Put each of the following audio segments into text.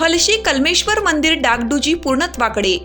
हलशी कलमेश्वर मंदिर डागडुजी पूर्णत्वाकडे.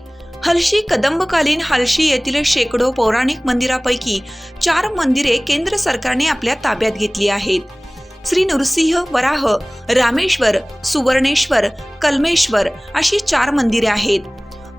हलशी कदंबकालीन हलशी येथील शेकडो पौराणिक मंदिरापैकी चार मंदिरे केंद्र सरकारने आपल्या ताब्यात घेतली आहेत. श्री नृसिंह वराह रामेश्वर सुवर्णेश्वर कलमेश्वर अशी चार मंदिरे आहेत.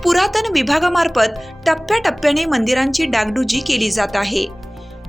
पुरातन विभागामार्फत टप्प्याटप्प्याने मंदिरांची डागडुजी केली जात आहे.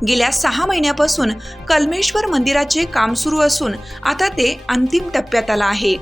गेल्या सहा महिन्यापासून कलमेश्वर मंदिराचे काम सुरू असून आता ते अंतिम टप्प्यात आलं आहे.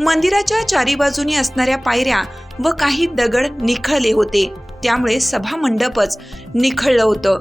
मंदिराच्या चारी बाजूनी असणाऱ्या पायऱ्या व काही दगड निखळले होते. त्यामुळे सभा मंडपच निखळलं होतं.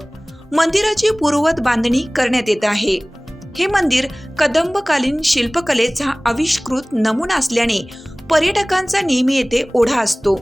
मंदिराची पूर्ववत बांधणी करण्यात येत आहे. हे मंदिर कदंबकालीन शिल्पकलेचा आविष्कृत नमुना असल्याने पर्यटकांचा नेहमी येथे ओढा असतो.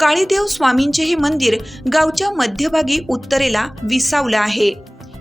काळीदेव स्वामींचे हे मंदिर गावच्या मध्यभागी उत्तरेला विसावलं आहे.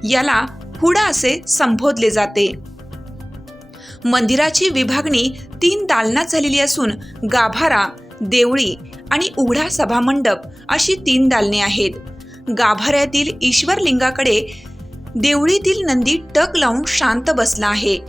याला हुडा असे संबोधले जाते. मंदिराची विभागणी तीन दालनात झालेली असून गाभारा देवळी आणि उघडा सभामंडप अशी तीन दालने आहेत. गाभाऱ्यातील ईश्वरलिंगाकडे देवळीतील नंदी टक लावून शांत बसला आहे.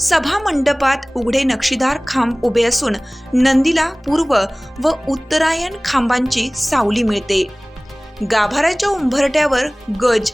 सभा मंडपात उघडे नक्षीदार खांब उभे असून नंदीला पूर्व व उत्तरायण खांबांची सावली मिळते. गाभाऱ्याच्या उंभरट्यावर गज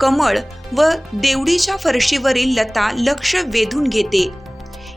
कमळ व देवडीच्या फरशीवरील लता लक्ष वेधून घेते.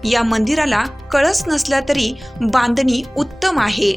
या मंदिराला कळस नसला तरी बांधणी उत्तम आहे.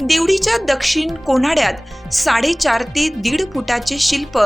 देवडीच्या दक्षिण कोनाड्यात साडेचार ते दीड फुटाचे शिल्प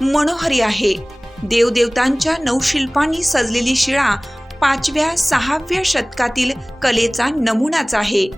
मनोहरी आहे. देवदेवतांच्या नवशिल्पांनी सजलेली शिळा पाचव्या सहाव्या शतकातील कलेचा नमुनाच आहे.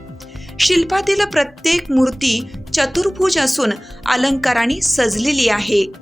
शिल्पातील प्रत्येक मूर्ती चतुर्भुज असून अलंकाराने सजलेली आहे.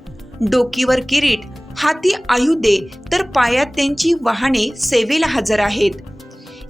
डोकीवर किरीट हाती आयुधे तर पायात त्यांची वाहने सेवेला हजर आहेत.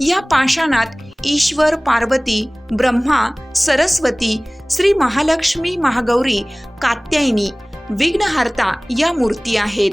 या पाषाणात ईश्वर पार्वती ब्रह्मा सरस्वती श्री महालक्ष्मी महागौरी कात्यायनी विघ्नहार्ता या मूर्ती आहेत.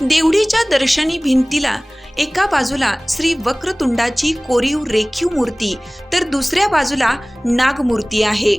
देवडीच्या दर्शनी भिंतीला एका बाजूला श्री वक्रतुंडाची कोरीव रेखीव मूर्ती तर दुसऱ्या बाजूला नागमूर्ती आहे.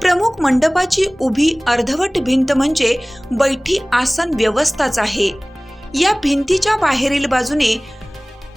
प्रमुख मंडपाची उभी अर्धवट भिंत म्हणजे बैठी आसन व्यवस्थाच आहे. या भिंतीच्या बाहेरील बाजूने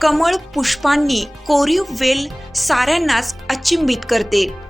कमळ पुष्पांनी कोरीव वेल साऱ्यांनाच अचिंबित करते.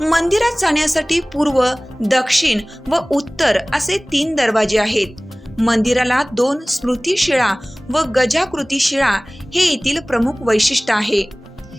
मंदिरात जाण्यासाठी पूर्व दक्षिण व उत्तर असे तीन दरवाजे आहेत. मंदिराला दोन स्मृतिशिळा व गजाकृती शिळा हे येथील प्रमुख वैशिष्ट्य आहे.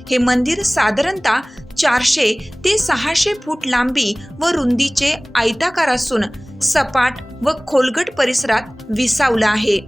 हे मंदिर साधारणतः चारशे ते सहाशे फूट लांबी व रुंदीचे आयताकार असून सपाट व खोलगट परिसरात विसावलं आहे.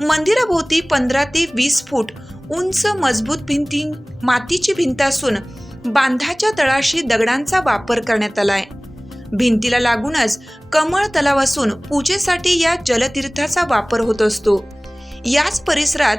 मंदिराभोवती पंधरा ते वीस फूट उंच मजबूत भिंती मातीची भिंत असून बांधाच्या तळाशी दगडांचा वापर करण्यात आलाय. भिंतीला लागूनच कमळ तलाव असून पूजेसाठी या जलतीर्थाचा वापर होत असतो. याच परिसरात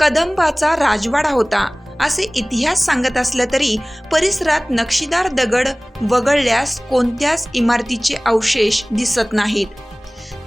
कदंबाचा राजवाडा होता असे इतिहास सांगत असला तरी परिसरात नक्षीदार दगड वगळल्यास कोणत्याच इमारतीचे अवशेष दिसत नाहीत.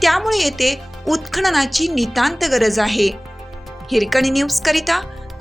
त्यामुळे येथे उत्खननाची नितांत गरज आहे. हिरकणी न्यूज करिता